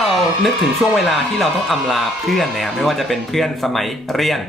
เรานึกถึงช่วงเวลาที่เราต้องอำลาเพื่อนนะครับไม่ว่าจะเป็นเพื่อนสมัยเรียน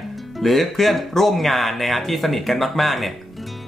หรือเพื่อนร่วมงานนะครับที่สนิทกันมากๆเนี่ย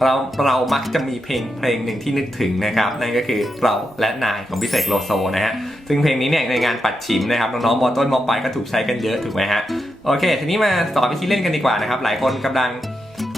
เราเรามักจะมีเพลงเพลงหนึ่งที่นึกถึงนะครับนั่นก็คือเราและนายของพิเศษโลโซนะฮะซึ่งเพลงนี้เนี่ยในงานปัดฉิมนะครับน้องๆมอต้นมอปลายก็ถูกใช้กันเยอะถูกไหมฮะโอเค ทีนี้มาสอนวิธีเล่นกันดีกว่านะครับหลายคนกำลัง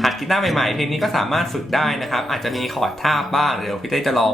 หัดกีตาร์ใหม่ๆเพลงนี้ก็สามารถฝึกได้นะครับอาจจะมีคอร์ดท่าบบ้างเดี๋ยวพี่เต้จะลอง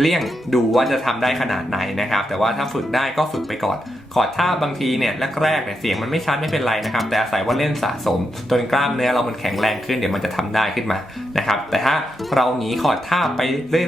เลี่ยงดูว่าจะทำได้ขนาดไหนนะครับ แต่ว่าถ้าฝึกได้ก็ฝึกไปก่อนคอดท่าบางทีเนี่ยแรกๆเนี่ยเสียงมันไม่ชัดไม่เป็นไรนะครับ แต่อาศัยว่าเล่นสะสมจนกล้ามเนื้อเรามันแข็งแรงขึ้นเดี๋ยวมันจะทำได้ขึ้นมานะครับ แต่ถ้าเราหนีคอดท่าไป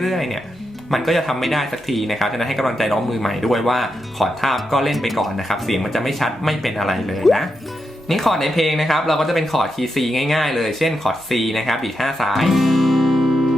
เรื่อยๆเนี่ยมันก็จะทำไม่ได้สักทีนะครับ ฉะนั้นให้กำลังใจน้องมือใหม่ด้วยว่าคอดท่าก็เล่นไปก่อนนะครับ เสียงมันจะไม่ชัดไม่เป็นอะไรเลยนะนี่คอร์ดในเพลงนะครับ เราก็จะเป็นคอร์ดคีย์ C ง่ายๆเลย เช่นคอร์ด C นะครับดีด5ซ้าย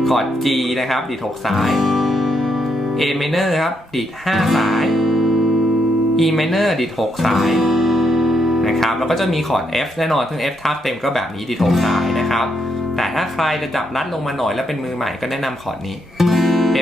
คอร์ด G นะครับดีด6ซ้าย A minor ครับ ดีด 5 สาย E minor ดีด 6 สายนะครับแล้วก็จะมีคอร์ด F แน่นอนซึ่ง F ทาบเต็มก็แบบนี้ดีด 6 สายนะครับ แต่ถ้าใครจะจับลัดลงมาหน่อยแล้วเป็นมือใหม่ก็แนะนำคอร์ดนี้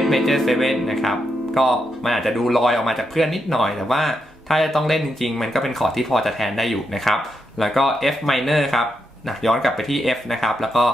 F major 7 นะครับ ก็มันอาจจะดูลอยออกมาจากเพื่อนนิดหน่อย แต่ว่าถ้าจะต้องเล่นจริง ๆ มันก็เป็นคอร์ดที่พอจะแทนได้อยู่นะครับ แล้วก็ F minor ครับนะย้อนกลับไปที่ F นะครับ แล้วก็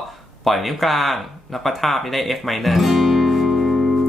ปล่อยนิ้วกลาง แล้วก็ทาบนี่ได้ F minor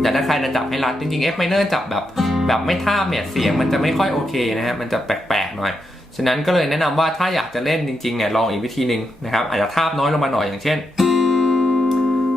แต่ถ้าใครจะจับให้รัดจริงๆ F minor จับแบบแบบไม่ท่าเนี่ยเสียงมันจะไม่ค่อยโอเคนะฮะมันจะแปลกๆหน่อย ฉะนั้นก็เลยแนะนำว่าถ้าอยากจะเล่นจริงๆเนี่ยลองอีกวิธีหนึ่งนะครับอาจจะทาบน้อยลงมาหน่อยอย่างเช่น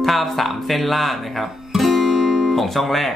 ทาบ 3 เส้นล่างนะครับ ของช่องแรก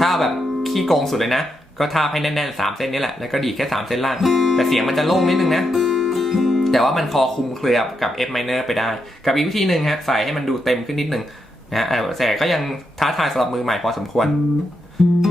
ถ้าแบบขี้โกงสุดเลยนะ ก็ทาบให้แน่นๆ 3 เส้นนี้แหละแล้วก็ดีแค่ 3 เส้นล่าง แต่เสียงมันจะโล่งนิดนึงนะแต่ว่ามันพอคุมเครือกับ F minor ไปได้ กับอีกวิธีหนึ่งฮะใส่ให้มันดูเต็มขึ้นนิดนึง นะแต่ก็ยังท้าทายสำหรับมือใหม่พอสมควร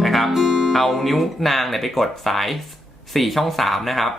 นะครับ เอานิ้วนางเนี่ยไปกดสาย 4 ช่อง 3 นะครับ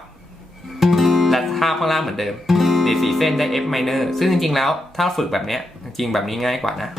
และทาบข้างล่างเหมือนเดิมดีสีเส้นได้ F minor ซึ่งจริงๆแล้วถ้าฝึกแบบนี้จริงแบบนี้ง่ายกว่านะ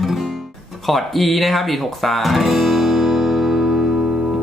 คอร์ด E นะครับ ดีด6สาย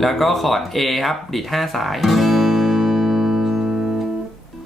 แล้วก็คอร์ด A ครับ ดีด5สาย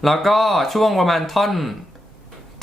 แล้วก็ช่วงประมาณท่อน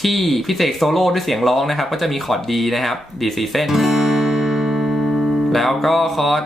ที่พิเศษโซโล่ด้วยเสียงร้องนะครับ ก็จะมีคอร์ด D นะครับดีด4เส้น แล้วก็คอร์ด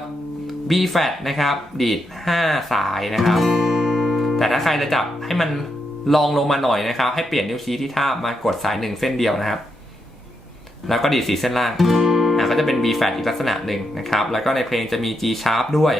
B flat นะครับ ดีด 5 สายนะครับ แต่ถ้าใครจะจับให้มันลองลงมาหน่อยนะครับ ให้เปลี่ยนนิ้วชี้ที่ท่ามากดสายหนึ่งเส้นเดียวนะครับ แล้วก็ดีดสีเส้นล่างอะก็จะเป็น B flat อีกลักษณะหนึ่งนะครับ แล้วก็ในเพลงจะมี G sharp ด้วย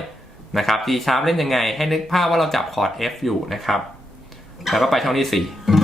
นะครับ G sharp เล่นยังไง ให้นึกภาพว่าเราจับคอร์ด F อยู่นะครับ แล้วก็ไปช่องที่ 4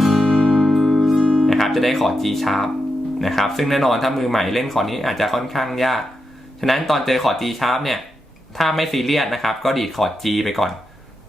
จะได้คอร์ด G sharp นะครับซึ่งแน่นอนถ้ามือใหม่เล่นคอร์ดนี้อาจจะค่อนข้างยาก ฉะนั้นตอนเจอคอร์ด G sharp เนี่ยถ้าไม่ซีเรียสนะครับก็ดีดคอร์ด G ไปก่อน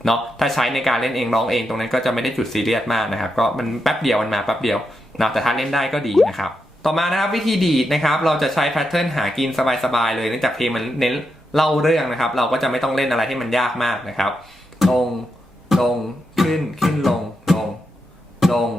เนาะถ้าใช้ในการเล่นเองร้องเองตรงนั้นก็จะไม่ได้จุดซีเรียสมากนะครับก็มันแป๊บเดียวมันมาแป๊บเดียวนะแต่ถ้าเล่นได้ก็ดีนะครับต่อมานะครับวิธีดีดนะครับเราจะใช้แพทเทิร์นหากินสบายๆเลยเนื่องจากเพลงมันเน้นเล่าเรื่องนะครับ เราก็จะไม่ต้องเล่นอะไรที่มันยากมากนะครับลงลงขึ้นขึ้นลงลงลงลง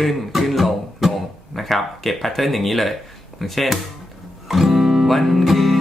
ขึ้นขึ้นลงลงนะครับ เก็บแพทเทิร์นอย่างนี้เลย อย่างเช่น วันคืน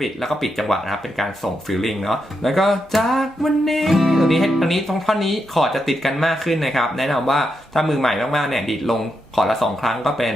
ปิดแล้วก็ปิดจังหวะนะครับเป็นการส่งฟิลลิ่งเนาะแล้วก็จากวันนี้ตรงนี้ให้ตรงนี้ตรงท่อนนี้คอร์ดจะติดกันมากขึ้นนะครับ แนะนำว่าถ้ามือใหม่มากๆเนี่ยดีดลงคอร์ดละสองครั้งก็เป็น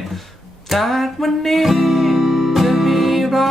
จากวันนี้จะมีเรา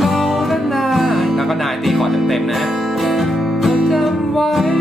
เราและนายแล้วก็นายตีคอร์ดเต็มๆนะจำไว้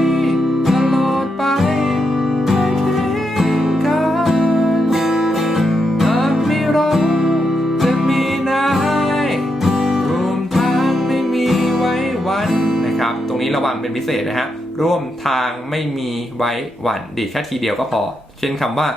ครับ ตรงนี้ระวังเป็นพิเศษนะฮะ ร่วมทางไม่มีไว้หวันดีดแค่ทีเดียวก็พอ เช่นคำว่า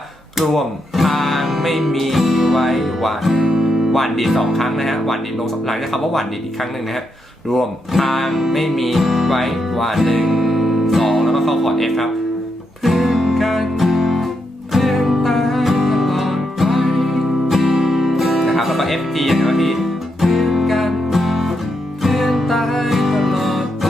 ร่วมทางไม่มีไว้หวันหวันดีดสองครั้งนะฮะหวันดีดลงหลังจากคำว่าหวันดีดอีกครั้งหนึ่งนะฮะ ร่วมทางไม่มีไว้หวันหนึ่งสองแล้วก็เข้าคอร์ด F ครับเพื่อนกัน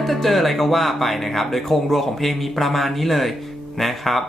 จอจะเจออะไรก็ว่าไปนะครับ โดยโครงรัวของเพลงมีประมาณนี้เลยนะครับ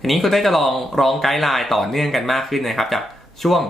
ทีนี้คุณเต้จะลองร้องไกด์ไลน์ต่อเนื่องกันมากขึ้นนะครับ จากช่วง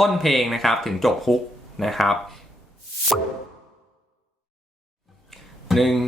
ต้นเพลงนะครับถึงจบฮุกนะครับหนึ่ง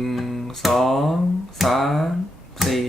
สองสามสี่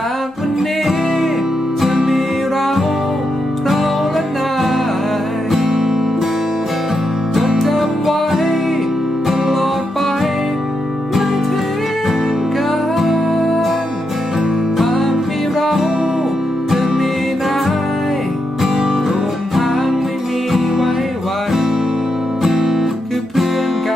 drive